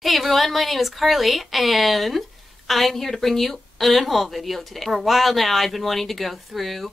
Hey everyone, my name is Carly and I'm here to bring you an unhaul video today. For a while now I've been wanting to go through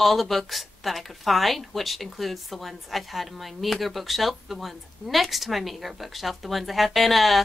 all the books that I could find, which includes the ones I've had in my meager bookshelf, the ones next to my meager bookshelf, the ones I have in a uh,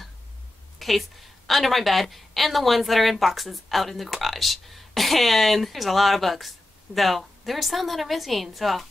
case under my bed, and the ones that are in boxes out in the garage. And there's a lot of books, though there are some that are missing, so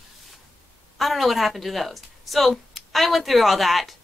I don't know what happened to those. So I went through all that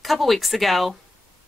a couple weeks ago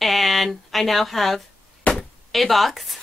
and I now have a box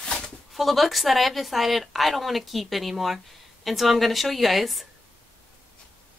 full of books that I have decided I don't want to keep anymore. And so I'm going to show you guys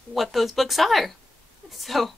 what those books are. So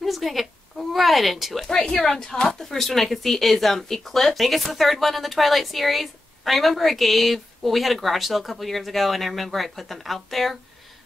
I'm just going to get right into it. Right here on top, the first one I can see is um, Eclipse. I think it's the third one in the Twilight series. I remember I gave, well we had a garage sale a couple years ago and I remember I put them out there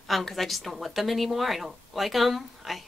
because um, I just don't want them anymore. I don't like them. I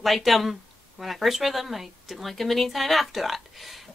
liked them when I first read them. I didn't like them any time after that.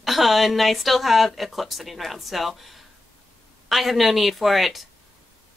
Uh, and I still have Eclipse sitting around, so I have no need for it.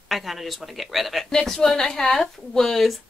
I kind of just want to get rid of it. Next one I have was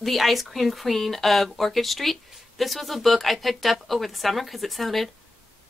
The Ice Cream Queen of Orchard Street. This was a book I picked up over the summer because it sounded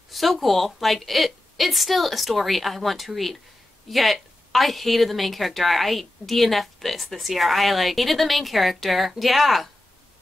so cool. Like, it it's still a story I want to read. Yet, I hated the main character. I DNF'd this this year. I, like, hated the main character. Yeah,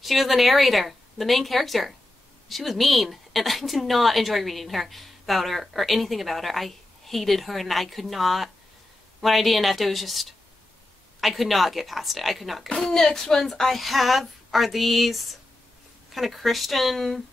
she was the narrator the main character. She was mean, and I did not enjoy reading her about her or anything about her. I hated her, and I could not. When I DNF'd, it was just I could not get past it. I could not go. Next ones I have are these kind of Christian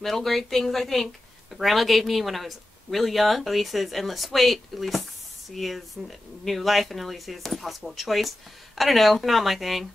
middle grade things. I think my grandma gave me when I was really young. Elise's Endless Wait, Elise's New Life, and Elise's Impossible Choice. I don't know, not my thing.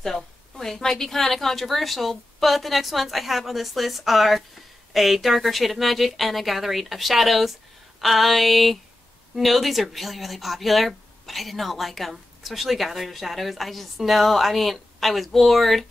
So Anyway, might be kind of controversial, but the next ones I have on this list are A Darker Shade of Magic and A Gathering of Shadows. I know these are really, really popular, but I did not like them. Especially Gathering of Shadows. I just, no, I mean, I was bored.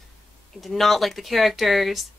I did not like the characters.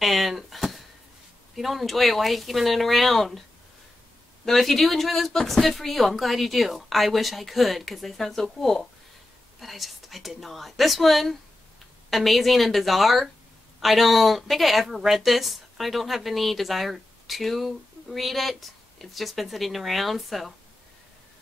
And if you don't enjoy it, why are you keeping it around? Though if you do enjoy those books, good for you. I'm glad you do. I wish I could, because they sound so cool. But I just, I did not. This one, Amazing and Bizarre. I don't think I ever read this. I don't have any desire to read it. It's just been sitting around, so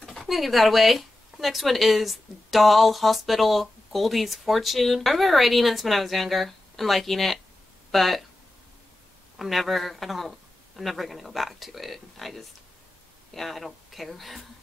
I'm going to give that away. Next one is Doll Hospital Goldie's Fortune. I remember writing this when I was younger and liking it, but I'm never, I don't, I'm never going to go back to it. I just, yeah, I don't care.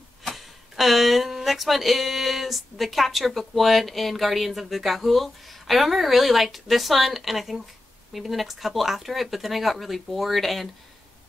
And next one is The Capture Book 1 in Guardians of the Ga'Hoole. I remember I really liked this one, and I think maybe the next couple after it, but then I got really bored, and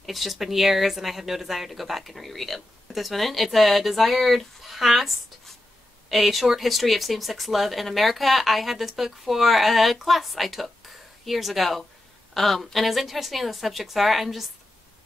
it's just been years, and I have no desire to go back and reread it. Put this one in. It's a Desired Past, a short history of same-sex love in America. I had this book for a class I took years ago. Um, and as interesting as the subjects are, I'm just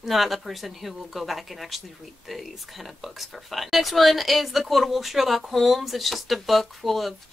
not the person who will go back and actually read these kind of books for fun. Next one is The Quotable Sherlock Holmes. It's just a book full of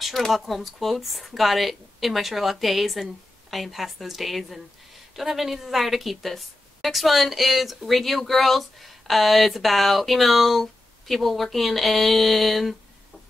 Sherlock Holmes quotes. Got it in my Sherlock days and I am past those days and don't have any desire to keep this. Next one is Radio Girls. Uh, it's about female people working in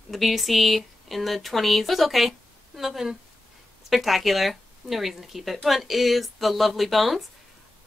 the BBC in the 20s. It was okay. Nothing spectacular. No reason to keep it. This one is The Lovely Bones.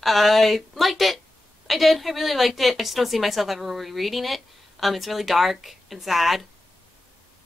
I liked it. I did. I really liked it. I just don't see myself ever rereading it. Um, it's really dark and sad.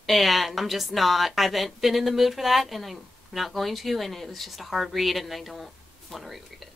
And I'm just not, I haven't been in the mood for that and I'm not going to and it was just a hard read and I don't want to reread it.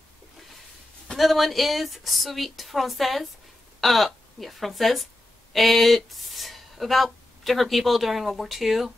Another one is Suite Française. Uh, yeah, Française. It's about different people during World War II.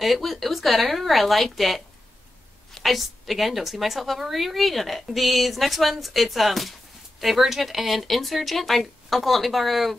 It was, it was good. I remember I liked it. I just, again, don't see myself ever rereading it. These next ones, it's um, Divergent and Insurgent. My uncle let me borrow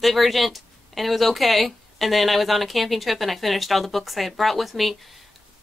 Divergent, and it was okay. And then I was on a camping trip, and I finished all the books I had brought with me,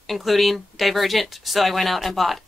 including Divergent, so I went out and bought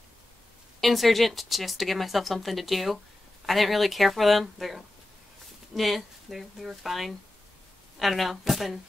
Insurgent just to give myself something to do. I didn't really care for them. They're, nah, they they were fine. I don't know, nothing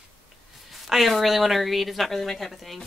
I ever really want to read. It's not really my type of thing.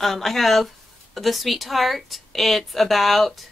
Um, I have the Sweetheart. It's about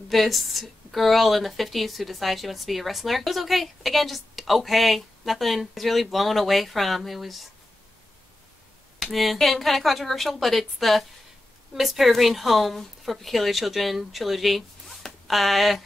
this girl in the 50s who decides she wants to be a wrestler. It was okay. Again, just okay. Nothing I was really blown away from. It was, eh. Again, kind of controversial, but it's the Miss Peregrine Home for Peculiar Children trilogy. Uh,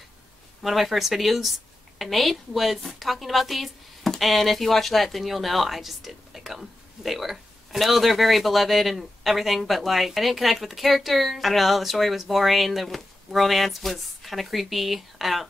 one of my first videos I made was talking about these, and if you watch that, then you'll know I just didn't like them. They were. I know they're very beloved and everything, but like, I didn't connect with the characters. I don't know, the story was boring, the romance was kind of creepy. I don't,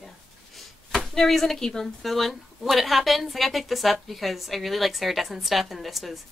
yeah. No reason to keep them. The one, when it happens, like I picked this up because I really like Sarah Dessen stuff, and this was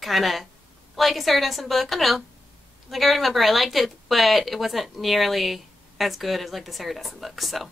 kind of like a Sarah Dessen book. I don't know. Like, I remember I liked it, but it wasn't nearly as good as like the Sarah Dessen books, so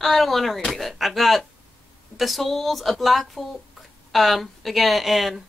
I don't want to reread it. I've got The Souls of Black Folk, um, again, and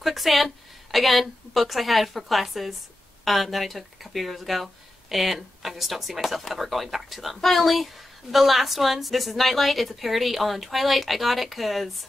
Quicksand, again, books I had for classes um, that I took a couple years ago, and I just don't see myself ever going back to them. Finally, the last ones. This is Nightlight. It's a parody on Twilight. I got it because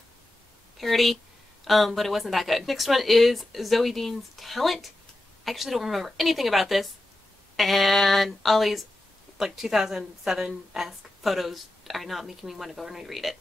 parody, um, but it wasn't that good. Next one is Zoey Dean's Talent. I actually don't remember anything about this, and all these like 2007-esque photos are not making me want to go and reread it.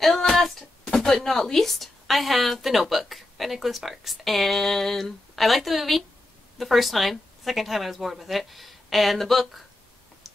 And last but not least, I have The Notebook by Nicholas Sparks. And I liked the movie the first time. The second time I was bored with it. And the book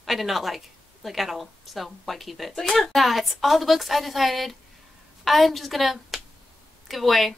I did not like, like at all. So why keep it? So yeah, that's all the books I decided I'm just gonna give away.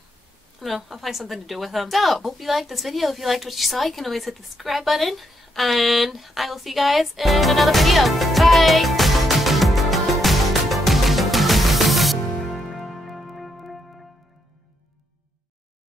I don't know, I'll find something to do with them. So, hope you liked this video. If you liked what you saw, you can always hit the subscribe button. And I will see you guys in another video. Bye!